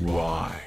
Why?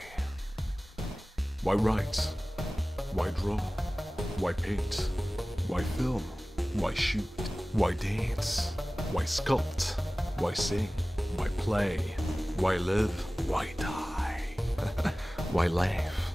Why write? Why draw? Why paint? Why film? Why shoot? Why dance? Why sculpt? Why sing? Why play? Why live? Why die? Why laugh?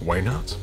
Why not?